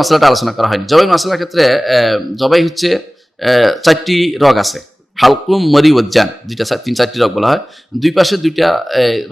মশলাটা আলোচনা করা হয়নি। জবাই মশলার ক্ষেত্রে জবাই হচ্ছে চারটি রগ আছে। হালকুম, মরি, ওজ্জান, দুইটা তিন চারটি রগ বলা হয়। দুই পাশে দুইটা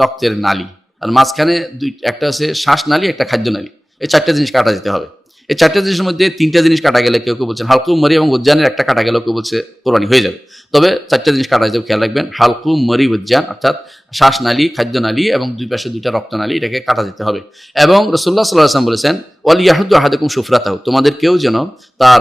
রক্তের নালী। আর মাঝখানে দুই একটা হচ্ছে শ্বাস নালী, একটা খাদ্য নালী। এই চারটা জিনিস কাটা যেতে হবে। এই চারটা জিনিসের মধ্যে তিনটা জিনিস কাটা গেলে কেউ কেউ বলছেন হালকু মরি এবং উজ্জানের একটা কাটা গেলেও কেউ বলছে কোরবানি হয়ে যাবে। তবে চারটা জিনিস কাটা যেতে হবে, খেয়াল রাখবেন হালকু মরি উজ্জান অর্থাৎ শ্বাস নালী খাদ্য নালী এবং দুই পাশে দুইটা রক্ত নালী এটাকে কাটা যেতে হবে। এবং রসুল্লাহ সাল্লাহ আসলাম বলেছেন ওয়াল ইয়াহুদ্দু আহাদুকুম সুফরাতাহু তোমাদের কেউ যেন তার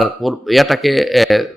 ইয়াটাকে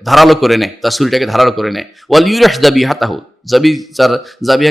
ধারালো করে নেয় তার শরীরটাকে ধারালো করে নেয়। ওয়াল ইউরাস হাতাহু জাবি তার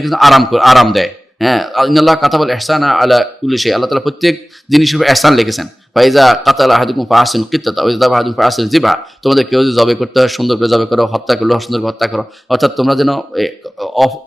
যেন আরাম করে আরাম দেয়। হ্যাঁ আল্লাহ কাতাবল এহসান আলা কুলিশে আল্লাহ তালা প্রত্যেক জিনিসের উপর এহসান লিখেছেন। ফাইজা কাতাল আহাদুকুম ফাহাসিন কিত্তাত ওয়াইজা আহাদুকুম ফাহাসিন জিবা তোমাদের কেউ যদি জবে করতে হয়, সুন্দর করে জবে করো, হত্যা করল সুন্দর করে হত্যা করো, অর্থাৎ তোমরা যেন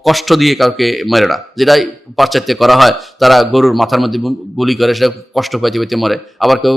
কষ্ট দিয়ে কাউকে মেরে না। যেটাই পাশ্চাত্যে করা হয়, তারা গরুর মাথার মধ্যে গুলি করে, সেটা কষ্ট পাইতে পাইতে মরে। আবার কেউ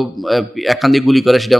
একখান দিয়ে গুলি করে, সেটা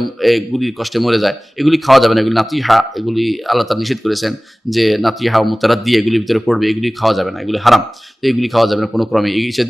গুলির কষ্টে মরে যায়। এগুলি খাওয়া যাবে না, এগুলি নাতি হা এগুলি আল্লাহ তার নিষেধ করেছেন যে নাতি হা মুতারা দিয়ে এগুলির ভিতরে পড়বে, এগুলি খাওয়া যাবে না, এগুলি হারাম। এগুলি খাওয়া যাবে না কোনো ক্রমে।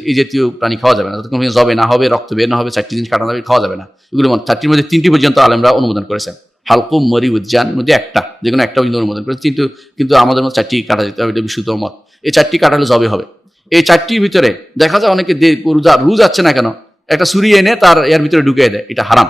এই জাতীয় প্রাণী খাওয়া যাবে না। যতক্ষণ জবে না হবে, রক্ত বের না হবে, চারটি জিনিস কাটানো হবে খাওয়া যাবে না। এগুলি চারটির মধ্যে তিনটি পর্যন্ত আলেমরা অনুমোদন করেছেন হালকুম মরি, উজ্জান, মধ্যে একটা, যে কোনো একটা পর্যন্ত অনুমোদন করেছে। কিন্তু কিন্তু আমাদের মধ্যে চারটি কাটা যেতে হবে, এটা বিশুদ্ধ মত। এই চারটি কাটালে জবে হবে। এই চারটির ভিতরে দেখা যায় অনেকে দে- গরু যা- রু যাচ্ছে না কেন? একটা ছুরি এনে তার এর ভিতরে ঢুকিয়ে দেয়। এটা হারাম।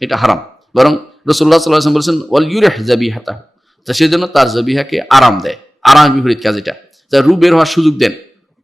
এটা হারাম। বরং রসুল্লাহ সাল্লাহ বলছেন ওয়াল ইউরেহ জাবি হাতা তা সেই জন্য তার জবিহাকে আরাম দেয়। আরাম বিপরীত কাজ এটা। তা রু বের হওয়ার সুযোগ দেন।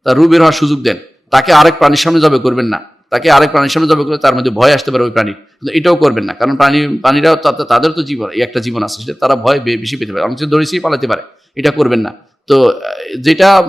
তার রু বের হওয়ার সুযোগ দেন। তাকে আরেক প্রাণীর সামনে জবে করবেন না। তাকে আরেক প্রাণীর সামনে জবে করে তার মধ্যে ভয় আসতে পারে ওই প্রাণী। কিন্তু এটাও করবেন না। কারণ প্রাণী প্রাণীরাও তাদের তো জীবন এই একটা জীবন আছে সেটা তারা ভয় বেশি পেতে পারে। অনেক দড়িয়েই পালাতে পারে। এটা করবেন না। তো যেটা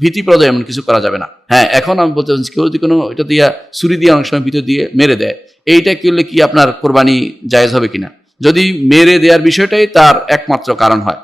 ভীতিপ্রদ এমন কিছু করা যাবে না। হ্যাঁ এখন আমি বলতে চাচ্ছি, কেউ যদি কোনো এটা দিয়ে ছুরি দিয়ে অনেক সময় ভিতর দিয়ে মেরে দেয় এইটা করলে কি আপনার কোরবানি জায়েজ হবে কিনা? যদি মেরে দেওয়ার বিষয়টাই তার একমাত্র কারণ হয়।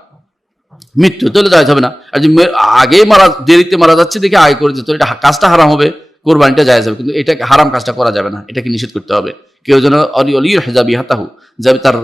মৃত্যু তাহলে জায়েজ হবে না। আর যে মে- আগে মারা দেরিতে মারা যাচ্ছে দেখে আয় করে দিতে এটা কাজটা হারাম হবে। কোরবানিটা যায় হবে, কিন্তু এটাকে হারাম কাজটা করা যাবে না, এটাকে নিষেধ করতে হবে। কেউ যেন অলি অলির হেজাবি হাতাহু, যাবে তার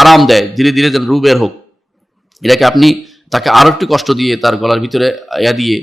আরাম দেয়, ধীরে ধীরে যেন রু বের হোক। এটাকে আপনি তাকে আরও একটু কষ্ট দিয়ে, তার গলার ভিতরে ইয়া দিয়ে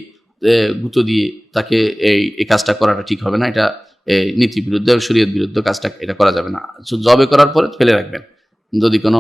গুঁতো দিয়ে তাকে এই এই কাজটা করাটা ঠিক হবে না, এটা নীতি বিরুদ্ধে শরীয়ত বিরুদ্ধ কাজটা, এটা করা যাবে না। জবে করার পরে ফেলে রাখবেন। যদি কোনো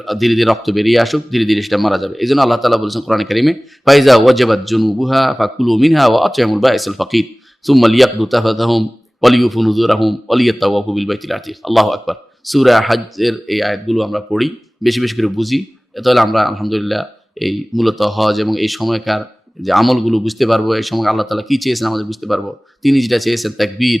ধীরে ধীরে রক্ত বেরিয়ে আসুক, ধীরে ধীরে সেটা মারা যাবে। এই জন্য আল্লাহ তালা বলেছেন কোরআন কারিমে, ফাইজা ওয়াজাবাত জুনুবুহা ফাকুলু মিনহা ওয়া আত'আমুল বাইসাল ফাকির। সুম্মা লিয়াকদু তাফাতাহুম ওয়ালিউফু নুযুরাহুম ওয়ালিয়াত্তাওয়াফু বিল বাইতিল আতিক আল্লাহু আকবার সূরা হজ্জের এই আয়াতগুলো আমরা পড়ি, বেশি বেশি করে বুঝি। তাহলে আমরা আলহামদুলিল্লাহ এই মূলত হজ এবং এই সময়কার যে আমলগুলো বুঝতে পারব, এই সময় আল্লাহ তালা কি চেয়েছেন আমাদের বুঝতে পারব। তিনি যেটা চেয়েছেন, তাকবীর,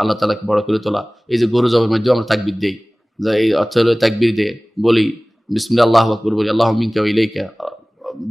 আল্লাহ তালাকে বড় করে তোলা। এই যে গরু জবের মধ্যেও আমরা তাকবীর দেই। এই অর্থ হলো তাকবীর দে, বলি, বিসমিল্লাহ আল্লাহ আকবর বলি, আল্লাহ ওয়া ইলাইকা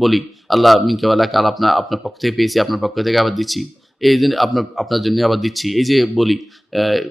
বলি, আল্লাহ মিনকা ওয়া লাকা আপনার আপনার পক্ষ থেকে পেয়েছি, আপনার পক্ষ থেকে আবার দিচ্ছি। এই জন্য আপনার আপনার জন্য আবার দিচ্ছি। এই যে বলি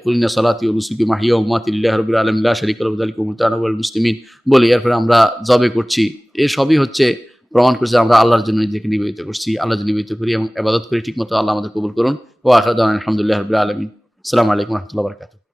কুলিনা সালাতি রুসুকি মাহিয়া উমাতিল্লাহ রবিল আলমিল্লা শরিক আলবদালিক মুতানুল মুসলিমিন। বলি, এরপরে আমরা জবে করছি। এ সবই হচ্ছে প্রমাণ করছে আমরা আল্লাহর জন্য নিজেকে নিবেদিত করছি, আল্লাহর জন্য নিবেদিত করি এবং আবাদত করি। ঠিকমতো আল্লাহ আমাদের কবুল করুন। ও আখরাদ আলহামদুলিল্লাহ রবিল আলমিন। আসসালামু আলাইকুম রহমতুল্লাহ বারকাতুহ।